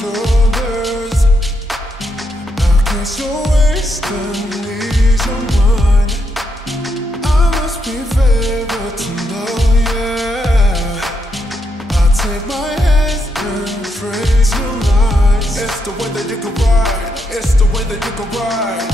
shoulders. I. I must be favored to know, yeah. I take my hands and your lines. It's the way that you can ride. It's the way that you can ride.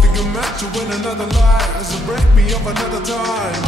Think you met you in another life, so break me up another time.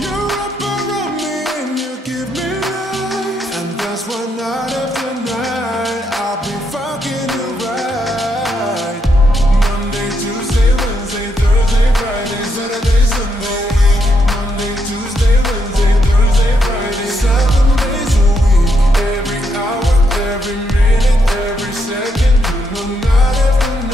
You're a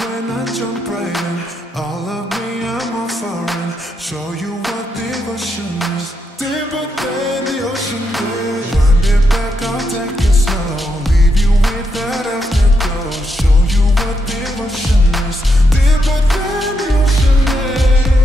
when I jump right in. All of me, I'm all foreign. Show you what devotion is. Deeper than the ocean is. Wind it back, I'll take it slow. Leave you with that afterglow. Show you what devotion is. Deeper than the ocean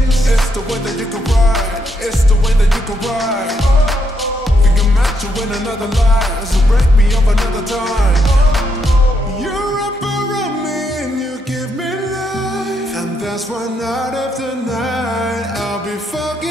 is. It's the way that you can ride. It's the way that you can ride. Think I'm meant to win another life. So break me up another time. You're that's why night after night I'll be fucking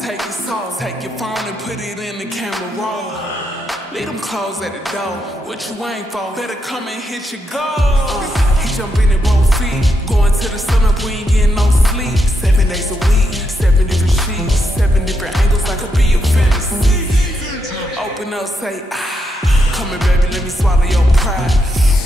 take your soul. Take your phone and put it in the camera roll. Leave them clothes at the door. What you ain't for? Better come and hit your goal. he jumping in both feet. Going to the sun up, we ain't getting no sleep. Seven days a week, seven different sheets, seven different angles. I could be your fantasy. Open up, say ah. Come here, baby, let me swallow your pride.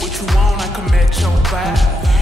What you want, I can match your vibe.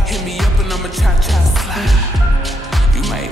Hit me up and I'ma cha cha slide. You make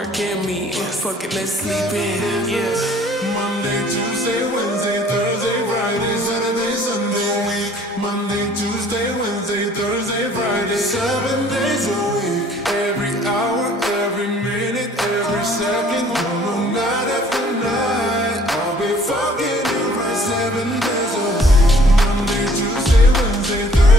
work me. Fuck it, let's sleep in. Yeah. Monday, Tuesday, Wednesday, Thursday, Friday, Saturday, Sunday week. Monday, Tuesday, Wednesday, Thursday, Friday, seven days a week. Every hour, every minute, every second.